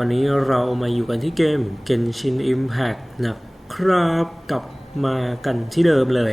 วันนี้เรามาอยู่กันที่เกม Genshin Impact นะครับกลับมากันที่เดิมเลย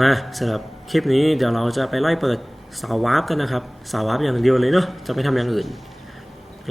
มาสำหรับคลิปนี้เดี๋ยวเราจะไปไล่เปิดสาววาร์ปกันนะครับ สาววาร์ปอย่างเดียวเลยเนาะจะไม่ทำอย่างอื่น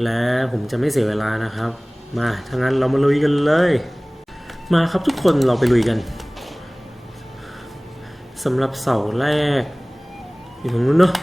และผมจะไม่เสียเวลานะครับ มาถ้างั้นเรามาลุยกันเลย มาครับทุกคนเราไปลุยกันสำหรับเสาแรกอยู่ตรงนู้นเนาะ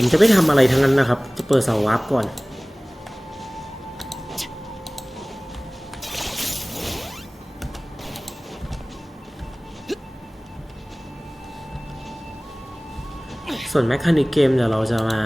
ผมจะไม่ทำอะไรทั้งนั้นนะครับ จะเปิดเสาวาร์ปก่อน ส่วนแมคคานิกเกมเดี๋ยวเราจะมา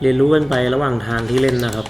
เรียนรู้กันไประหว่างทางที่เล่นนะครับ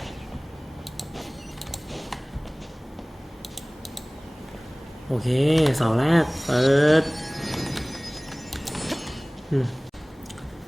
โอเคเสาแรกเปิด อืม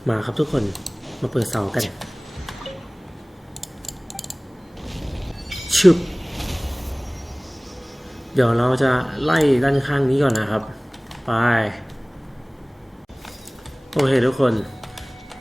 มาครับทุกคนมาเปิดเสากันชึบเดี๋ยวเราจะไล่ด้านข้างนี้ก่อนนะครับ ไป โอเคทุกคน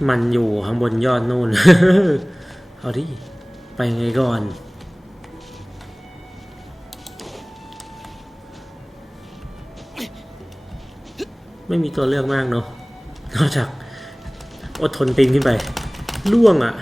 มันอยู่ข้างบนยอดนู่น เอาดิ ไปไงก่อน ไม่มีตัวเลือกมากเนาะนอกจาก อดทนปีนขึ้นไปล่วงอะ่ะ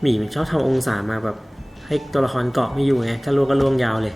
หมีมันชอบทำองศามาแบบ ให้ตัวละครเกาะไม่อยู่ไงถ้าล่วงก็ล่วงยาวเลย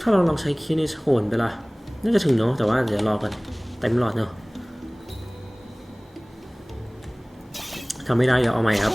ถ้าเราลองใช้คีนิชโหนไปละน่าจะถึงเนาะแต่ว่าเดี๋ยวรอกันเต็มหลอดเนาะทำไม่ได้เดี๋ยวเอาใหม่ครับ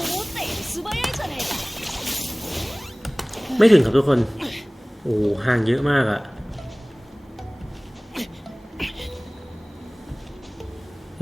ไม่ถึงครับทุกคน โอ้ห่างเยอะมากอะ่ะ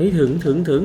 เฮ้ยถึงถึงถึง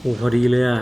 โอ้พอดีเลยอะ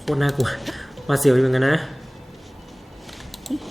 โคตรน่ากลัวมาเสียวเหมือนกันนะ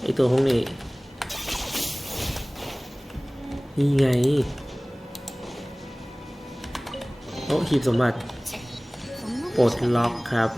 ไอตัวห้องนี้นี่ไงโอ้หีบสมบัติปลดล็อกครับ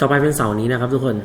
ต่อไปเป็นเสานี้นะครับทุกคน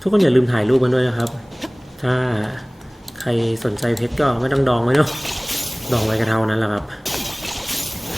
ทุกคนอย่าลืมถ่ายรูปมันด้วยนะครับ ถ้า ใครสนใจเพชรก็ไม่ต้องดองไว้เนาะดองไว้กระเท่านั้นแหละครับ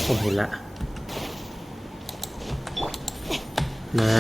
ผมเห็นละมา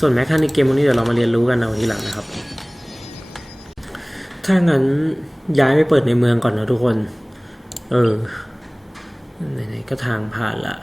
ส่วนแมคคานิกเกมวกนี้เดี๋ยวเรามาเรียนรู้กันเอาทีหลังนะครับ ถ้างั้นย้ายไปเปิดในเมืองก่อนนะทุกคน เออไหนๆก็ทางผ่านละ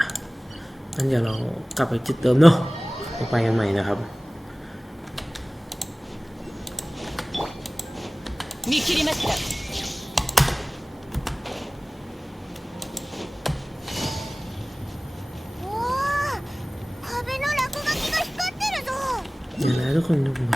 งั้นเดี๋ยวเรากลับไปจุดเติมเนาะไปกันใหม่นะครับ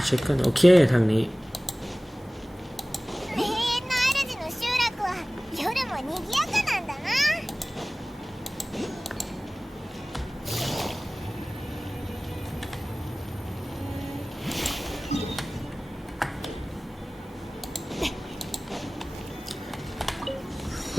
เช็คก่อนโอเคทางนี้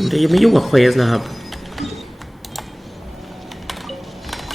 ผมจะยังไม่ยุ่งกับเควสนะครับ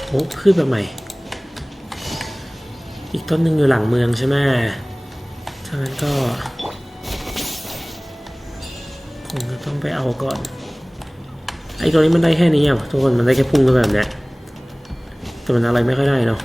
โอ้พืชแบบใหม่ อีกต้นหนึ่งอยู่หลังเมืองใช่ไหมถ้างั้นก็ คงจะต้องไปเอาก่อน ไอ้ตัวนี้มันได้แค่นี้อะทุกคนมันได้แค่พุ่งขึ้นแบบเนี้ยแต่มันอะไรไม่ค่อยได้เนาะ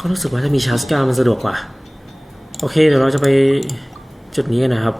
ก็รู้สึกว่าถ้ามีชาร์จการ์มันสะดวกกว่า โอเค เดี๋ยวเราจะไป จุดนี้นนะครับ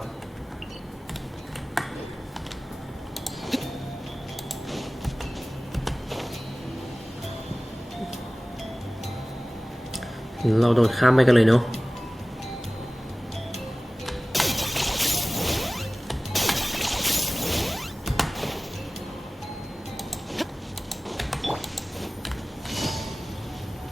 เราโดดข้ามไปกันเลยเนาะ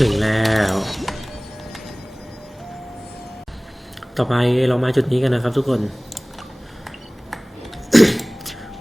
ถึงแล้ว ต่อไปเรามาจุดนี้กันนะครับทุกคน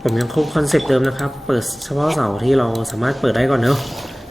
ผมยังคงคอนเซปต์เดิมนะครับ เปิดเฉพาะเสาที่เราสามารถเปิดได้ก่อนเนอะ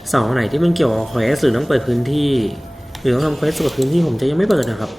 เสาไหนที่มันเกี่ยวกับเควสหรือต้องเปิดพื้นที่ หรือต้องทำเควสกับพื้นที่ผมจะยังไม่เปิดนะครับ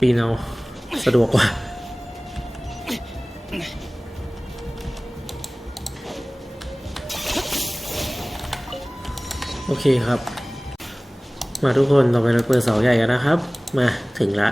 ปีนเอาสะดวกกว่า โอเคครับ มาทุกคนต่อไปเราเปิดเสาใหญ่กันนะครับ มาถึงละ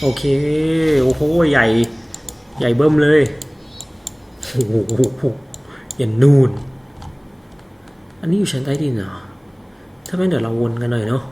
โอเค โอ้โห ใหญ่ ใหญ่เบิ่มเลย โอ้โหอย่านูน อันนี้อยู่ชั้นใต้ดินเหรอ ถ้าไม่เดี๋ยวเราวนกันหน่อยเนาะ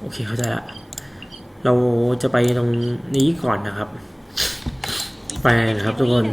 โอเค เข้าใจละ เราจะไปตรงนี้ก่อนนะครับ ไปนะครับทุกคน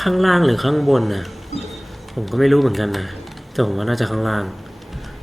ข้างล่างหรือข้างบนนะผมก็ไม่รู้เหมือนกันนะแต่ผมว่าน่าจะข้างล่าง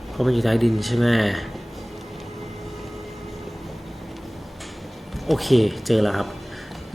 เพราะมันอยู่ใต้ดินใช่ไหมโอเค เจอแล้วครับ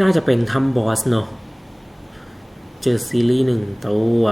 น่าจะเป็นทัมบอสเนาะเจอซีรีส์หนึ่งตัว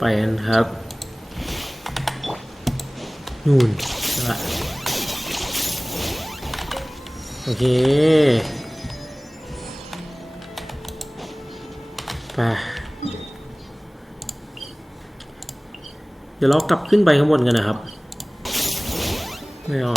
ไปกันครับ นู่นละโอเคไปเดี๋ยวเรากลับขึ้นไปข้างบนกันนะครับ ไม่เอา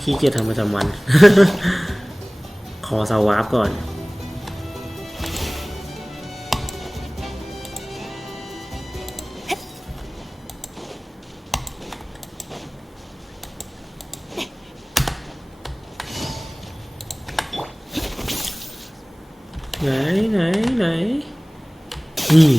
ขี้เกียจทำประจำวัน ขอสาวาร์ปก่อน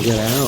เจอแล้ว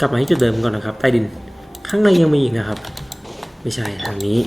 กลับมาที่จุดเดิมก่อนนะครับ ใต้ดินข้างในยังมีอีกนะครับ ไม่ใช่ทางนี้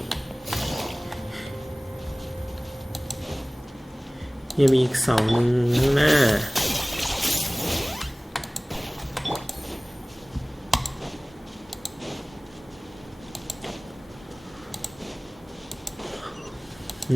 ยังมีอีกเสองหนึ่งข้างหน้า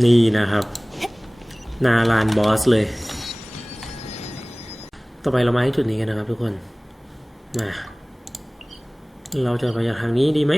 นี่นะครับนาลานบอสเลย ต่อไปเรามาที่จุดนี้กันนะครับทุกคนมาเราจะไปจากทางนี้ดีไหม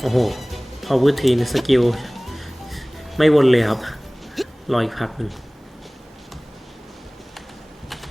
โอ้โห พอวุฒทีนสกิล ไม่วนเลยครับ รออีกพักหนึ่ง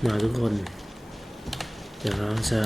มาทุกคน เดี๋ยวเราจะ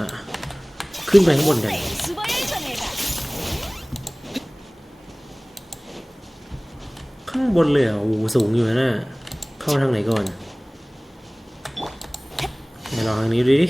ขึ้นไปข้างบนกัน ข้างบนเลยอะโอ้สูงอยู่นะเข้าทางไหนก่อนเดี๋ยวลองทางนี้ดูดิ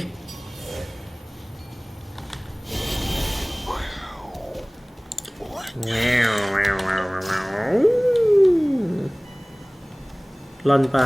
ล่อนไป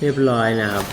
เรียบร้อยนะครับ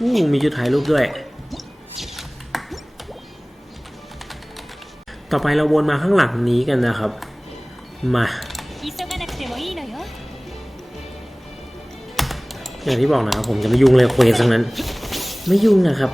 อู้มีจุดถ่ายรูปด้วย่อไปเราวนมาข้างหลังนี้กันนะครับ มาอย่างที่บอกนะครับผมจะไม่ยุ่งเลยเควสทั้งนั้น ไม่ยุ่งนะครับ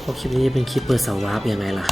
เพราะคลิปนี้จะเป็นคลิปเปิดเสาวาร์ปยังไงล่ะ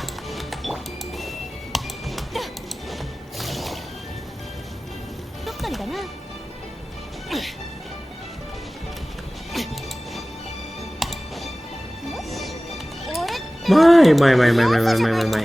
ไม่ไม่ไม่ไม่ไม่ไม่ไม่ไม่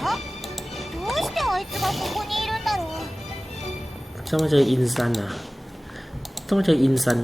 ต้องมาเจออินซันนะต้องมาเจออินซัน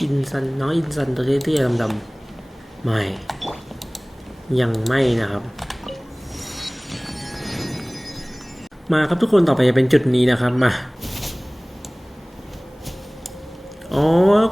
อินซันน้องอินซันตัวเตี้ยๆดำๆไม่ ยังไม่นะครับ มาครับทุกคนต่อไปจะเป็นจุดนี้นะครับมาอ๋อ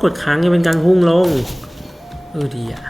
กดค้างจะเป็นการหุ้งลงเออดีอะ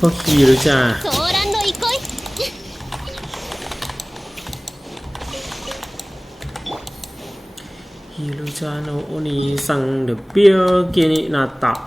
ポッキーいるじゃん。ーランド行こい。んのお兄さんで病気になった。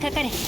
かかれ。終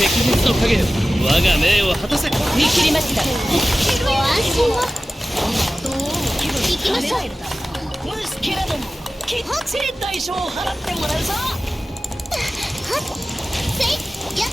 わの影よ我が命を果たせ。見切りました。ご安心を。行きましょう。けれどもきっちり代償を払ってもらうぞせいや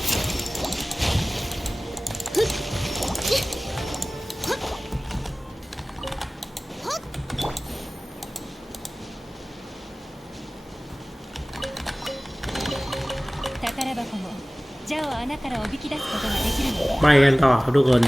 ふっふっほっ宝箱もジャオを穴からおびき出すことができるの ไปกันต่อครับทุกคน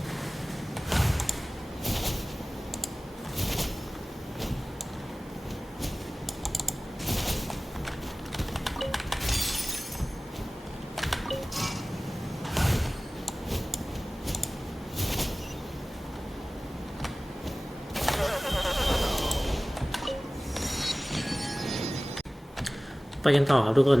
ไปกันต่อครับทุกคน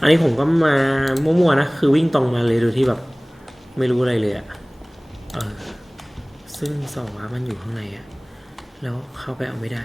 อันนี้ผมก็มามั่วๆนะ คือวิ่งตรงมาเลยโดยที่แบบ ไม่รู้อะไรเลยอะเออซึ่งสองว้ามันอยู่ข้างในอะแล้วเข้าไปเอาไม่ได้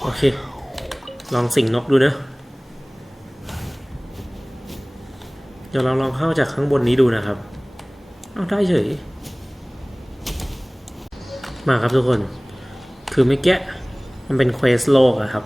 โอเค ลองสิ่งนกดูเนะเดี๋ยวเราลองเข้าจากข้างบนนี้ดูนะครับ เอาได้เฉย มาครับทุกคน คือเมื่อกี้มันเป็นเควสโลกอะครับ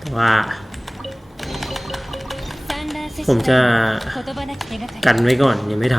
แต่ว่า ผมจะกันไว้ก่อนยังไม่ท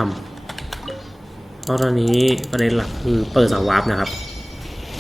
ำเพราะตอนนี้ประเด็นหลักคือเปิดสาวาร์ปนะครับ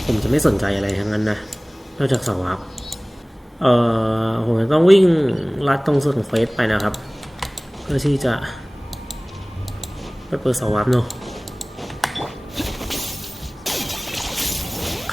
ผมจะไม่สนใจอะไรทั้งนั้นนะนอกจากสาวาร์ปเอ่อผมจะต้องวิ่งลัดตรงส่วนเควสไปนะครับ เพื่อที่จะไปเปิดสาวาร์ปเนาะ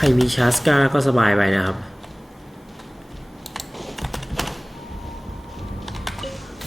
รมีชาสกาก็สบายไปนะครับ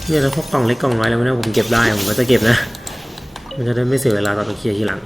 เนี่ยแล้วพวกกล่องเล็กกล่องน้อยแล้วนี่ยผมเก็บได้ผมก็จะเก็บนะ มันจะได้ไม่เสียเวลาตอนไปเคลียร์ทีหลัง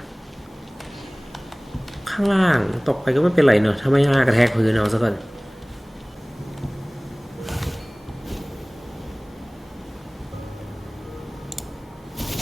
ข้างล่างตกไปก็ไม่เป็นไรเนอะถ้าไม่น่ากระแทกพื้นเอาซะก่อน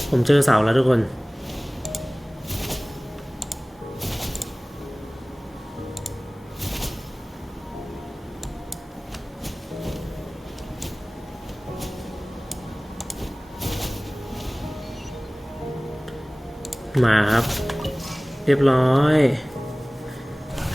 ผมเจอเสาแล้วทุกคน มาครับ เรียบร้อย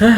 ฮ่า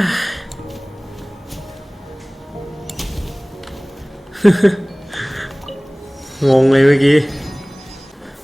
งงเลยเมื่อกี้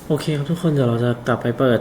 โอเคครับทุกคนเดี๋ยวเราจะกลับไปเปิด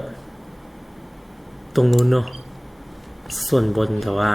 ตรงนู้นเนาะส่วนบนแต่ว่า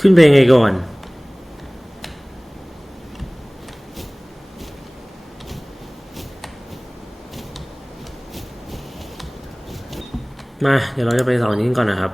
ขึ้นไปยังไงก่อน มา เดี๋ยวเราจะไปสาร์นี้กันก่อนนะครับ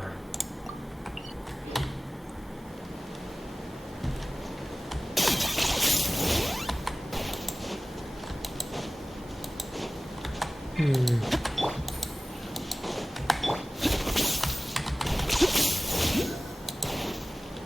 อืม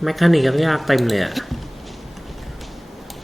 แมคคานิกก็ยากเต็มเลยอะ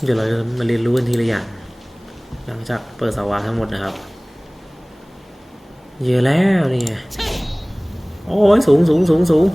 เดี๋ยวเราจะมาเรียนรู้กันทีละอย่าง หลังจากเปิดสาวาทั้งหมดนะครับ เยอะแล้วนี่ไง โอ้ยสูงสูงสูงสูง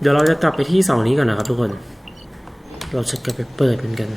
เดี๋ยวเราจะกลับไปที่เสานี้ก่อนนะครับทุกคน เราจะกลับไปเปิดมันกัน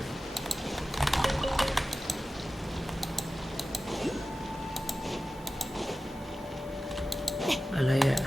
อะไรอะ่ะ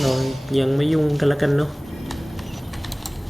เรายังไม่ยุ่งกันแล้วกันเนาะ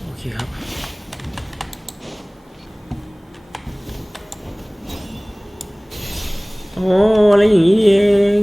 โอเคครับ โอ้อะไรอย่างนี้เอง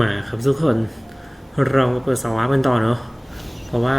มาครับทุกคน เรามาเปิดสวากันต่อเนาะเพราะว่า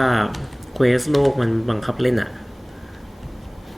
เควสโลกมันบังคับเล่นอะ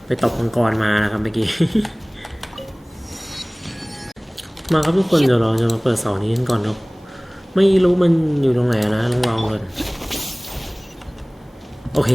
ไปตบมังกรมานะครับเมื่อกี้ มาครับทุกคนเดี๋ยวเราจะมาเปิดเสานี้กันก่อนเนาะไม่รู้มันอยู่ตรงไหนนะลองลองเลยโอเค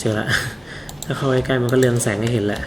เจอละ ถ้าเข้าใกล้ๆมันก็เรืองแสงให้เห็นแหละ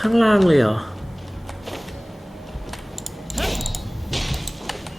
ข้างล่างเลยเหรอ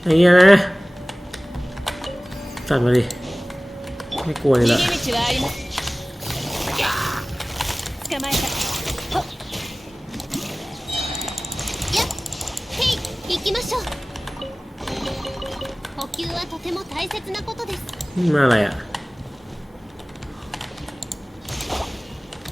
ไอ้เงี้ยนะจัดมาดิ ไม่กลัวเลยละมาอะไรอะ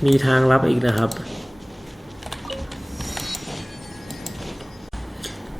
มีทางลับอีกนะครับ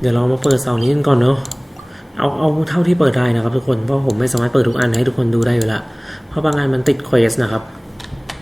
เดี๋ยวเรามาเปิดเสานี้กันก่อนเนาะเอาเอาเท่าที่เปิดได้นะครับ ทุกคนเพราะผมไม่สามารถเปิดทุกอันให้ทุกคนดูได้อยู่และเพราะบางอันมันติดเควสนะครับ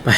ไป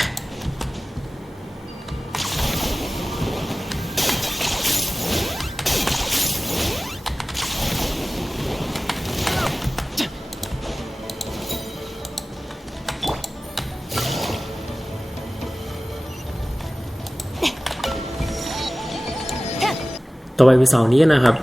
ต่อไปเป็นเสานี้นะครับ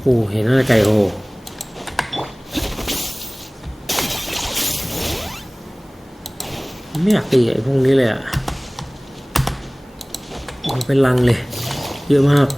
โอ้เห็นอะไรไก่โอไม่อยากตีไอ้พวกนี้เลยอะเป็นลังเลย เยอะมาก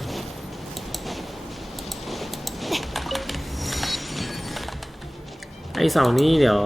ไอ้เสานี้เดี๋ยว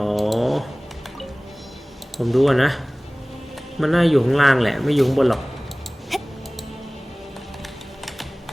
ผมดูก่นะ มันน่าอยู่ข้างล่างแหละ ไม่อยู่ข้างบนหรอก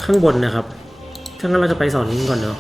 ข้างบนนะครับ ถ้างั้นเราจะไปสอนนี้ก่อนเนาะ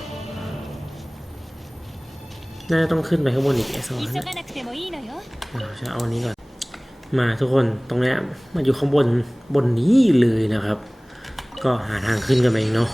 น่าจะต้องขึ้นไปข้างบนอีกไอ้สอนนะจะเอาอันนี้ก่อน มาทุกคน ตรงนี้มาอยู่ข้างบน บนนี้เลยนะครับ ก็หาทางขึ้นกันเองเนาะ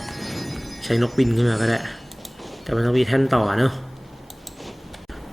ใช้นกบินขึ้นมาก็ได้ แต่มันต้องมีแท่นต่อเนาะ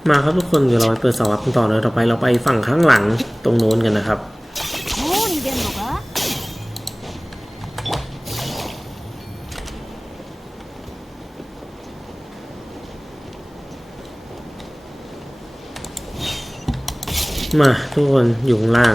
มาครับทุกคนเดี๋ยวเราไปเปิดสวัสดิ์กันต่อเลยต่อไปเราไปฝั่งข้างหลังตรงโน้นกันนะครับมาทุกคนอยู่ข้างล่าง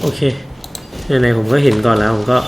โอเคในในผมก็เห็นก่อนแล้ว ผมก็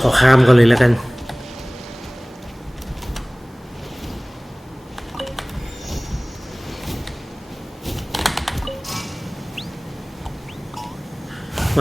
ขอข้ามก่อนเลยแล้วกัน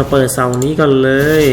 มาเปิดเสานี้ก่อนเลย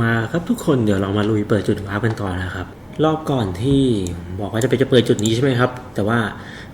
มาครับทุกคนเดี๋ยวเรามาลุยเปิดจุดว้าร์ปกันต่อนะครับ รอบก่อนที่บอกว่าจะไปจะเปิดจุดนี้ใช่ไหมครับ แต่ว่า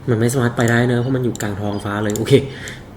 มันไม่สามารถไปได้เนอะเพราะมันอยู่กลางท้องฟ้าเลยโอเค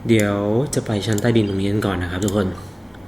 เดี๋ยวจะไปชั้นใต้ดินตรงนี้กันก่อนนะครับ ทุกคน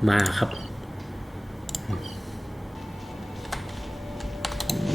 มาครับ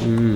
อืม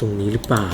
ตรงนี้หรือเปล่า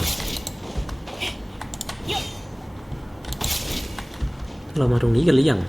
เรามาตรงนี้กันหรือยัง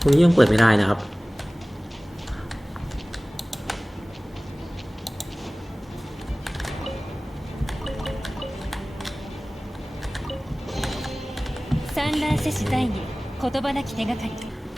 ตรงนี้ยังเปิดไม่ได้นะครับ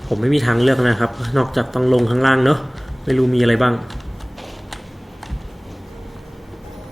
ผมไม่มีทางเลือกนะครับ นอกจากต้องลงข้างล่างเนาะ ไม่รู้มีอะไรบ้าง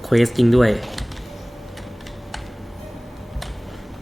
เควสจริงด้วย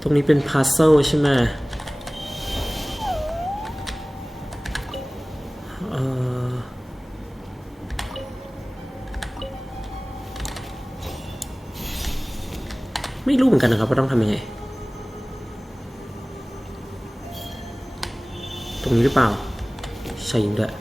ตรงนี้เป็นพัซเซิลใช่ไหมเออไม่รู้เหมือนกันนะครับว่าต้องทำยังไง ตรงนี้หรือเปล่า ใช่ยิงด้วย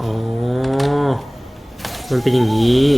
อ๋อ มันเป็นอย่างนี้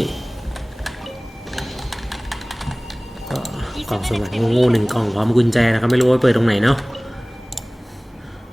กล่องสมบัติโง่ๆหนึ่งกล่องพร้อมกุญแจนะครับไม่รู้ว่าเปิดตรงไหนเนาะ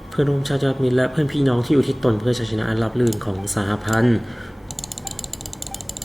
เพื่อนร่วมชาติยอดมิตรและเพื่อนพี่น้องที่อยู่ที่ตนเพื่อชัยชนะอันรับลื่นของสหพันธ์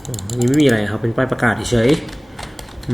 นนี้ไม่มีอะไรครับเป็นป้ายประกาศเฉย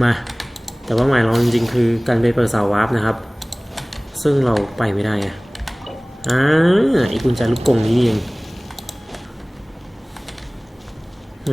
มา แต่ว่าหมายเราจริงๆคือการไปเปิดเสาวาร์ปนะครับ ซึ่งเราไปไม่ได้อะอ่าไอ้กุญแจลูกกงนี้เอง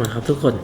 มาครับทุกคน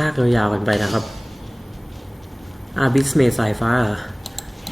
ลากยาวๆกันไปนะครับ อาบิสเมสายฟ้า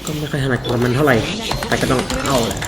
ก็ไม่ค่อยถนัดมันเท่าไหร่ แต่ก็ต้องเข้าแหละ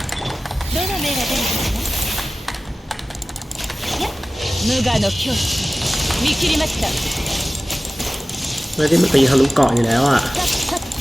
เมื่อที่มันตีทะลุเกาะอยู่แล้วอะ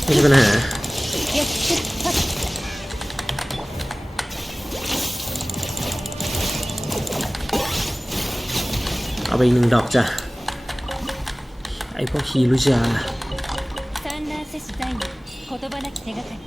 ไม่ใช่ปัญหาเอาไปหนึ่งดอกจ้ะ ไอพวกฮีรุจา 言葉なき手がかり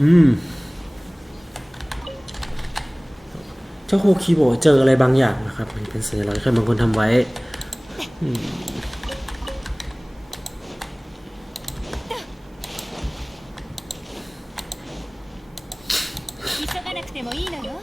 อืม เจ้าโคคีโบเจออะไรบางอย่างนะครับ มันเป็นสัญลักษณ์ที่บางคนทำไว้อืม 急がなくてもいいのよ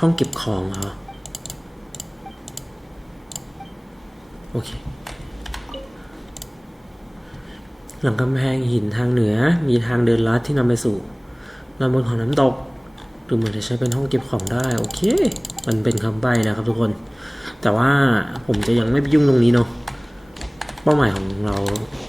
ห้องเก็บของเหรอ โอเค หลังกำแพงหินทางเหนือ มีทางเดินลัดที่นำไปสู่ลานบนของน้ำตกดูเหมือนจะใช้เป็นห้องเก็บของได้ โอเค มันเป็นคำใบ้นะครับทุกคน แต่ว่าผมจะยังไม่ไปยุ่งตรงนี้เนาะเป้าหมายของเรา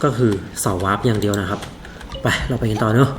ก็คือเสาวาร์ปอย่างเดียวนะครับ ไป เราไปกันต่อเนาะ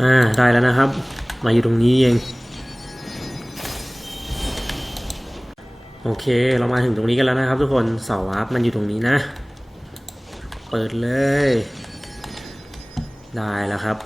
อ่าได้แล้วนะครับ มาอยู่ตรงนี้เอง โอเค เรามาถึงตรงนี้กันแล้วนะครับ ทุกคนเสาวับมันอยู่ตรงนี้นะ เปิดเลย ได้แล้วครับ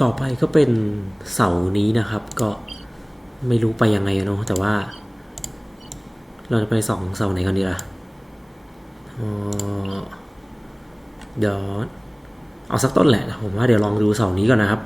ต่อไปก็เป็นเสานี้นะครับ ก็ไม่รู้ไปยังไงอะเนาะแต่ว่า เราจะไปสองเสาไหนกันดีล่ะอ๋อเดี๋ยว เอาสักต้นแหละผมว่าเดี๋ยวลองดูเสานี้ก่อนนะครับ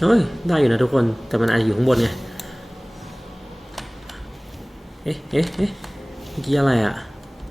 เฮ้ยได้อยู่นะทุกคนแต่มันอาจจะอยู่ข้างบนไงเอ๊ะเอ๊ะเอ๊ะเมื่อกี้อะไรอะ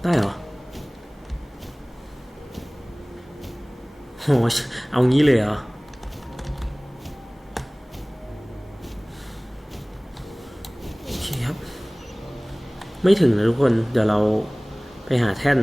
ได้เหรอโหเอางี้เลยเหรอ ไม่ถึงนะทุกคน เดี๋ยวเราไปหาแท่น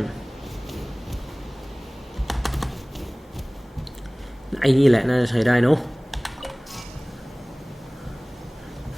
ไอ้นี่แหละน่าจะใช้ได้เนอะ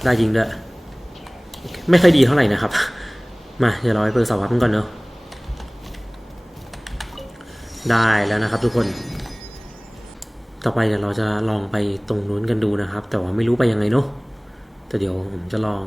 ได้จริงด้วยไม่ค่อยดีเท่าไหร่นะครับ มาเดี๋ยวเราไปเปิดเสาวับกันก่อนเนอะได้แล้วนะครับ ทุกคน ต่อไปเดี๋ยวเราจะลองไปตรงนู้นกันดูนะครับ แต่ว่าไม่รู้ไปยังไงเนอะแต่เดี๋ยวผมจะลอง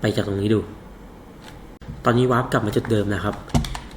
ไปจากตรงนี้ดู ตอนนี้วาร์ปกลับมาจุดเดิมนะครับ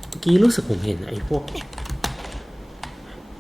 เมื่อกี้รู้สึกผมเห็นไอ้พวก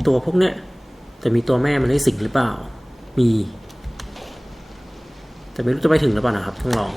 ตัวพวกเนี้ยแต่มีตัวแม่มันให้สิงหรือเปล่า มี แต่ไม่รู้จะไปถึงหรือเปล่านะครับต้องลอง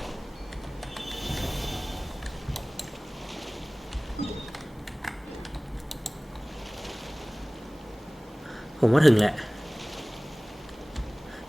ผมว่าถึงแหละ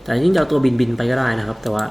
แต่ยิ่งเอาตัวบินบินไปก็ได้นะครับ แต่ว่า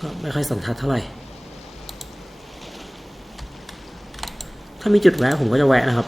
ก็ไม่ค่อยสันทัดเท่าไหร่ ถ้ามีจุดแวะผมก็จะแวะนะครับ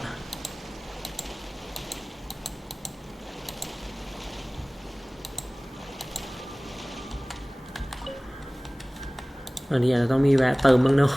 วันนี้อาจจะต้องมีแวะเติมบ้างเนาะ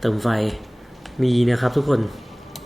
เติมไฟ มีนะครับทุกคน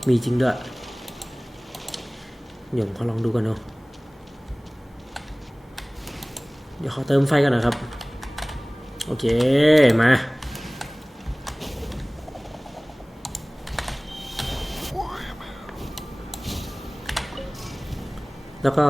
มีจริงด้วยเดี๋ยวผมขอลองดูกันเนาะ เดี๋ยวขอเติมไฟกันนะครับ โอเค มา แล้วก็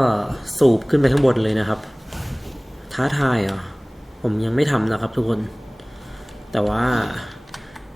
สูบขึ้นไปข้างบนเลยนะครับ ท้าทายเหรอผมยังไม่ทำนะครับทุกคน แต่ว่า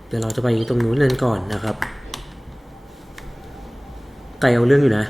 เดี๋ยวเราจะไปตรงนู้นกันก่อนนะครับ ไกลเอาเรื่องอยู่นะ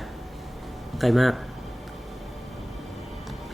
ไกลมาก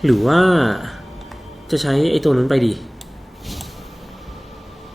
หรือว่าจะใช้ไอ้ตัวนั้นไปดี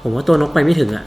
ผมว่าตัวนกไปไม่ถึงอะ่ะ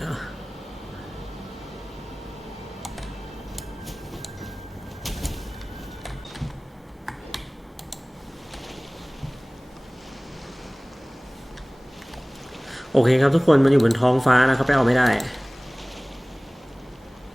โอเคครับทุกคนมันอยู่บนท้องฟ้านะครับ ไปเอาไม่ได้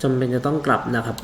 จำเป็นจะต้องกลับนะครับ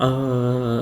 อเออ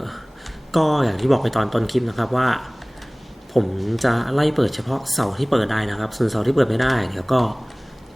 ก็อย่างที่บอกไปตอนต้นคลิปนะครับว่า ผมจะไล่เปิดเฉพาะเสาที่เปิดได้นะครับ ส่วนเสาที่เปิดไม่ได้เดี๋ยวก็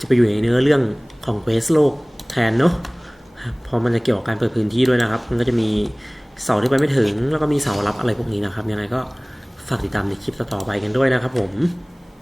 จะไปอยู่ในเนื้อเรื่องของเวสโลกแทนเนาะ พอมันจะเกี่ยวกับการเปิดพื้นที่ด้วยนะครับ มันก็จะมีเสาที่ไปไม่ถึง แล้วก็มีเสารับอะไรพวกนี้นะครับยังไงก็ฝากติดตามในคลิปต่อไปกันด้วยนะครับผม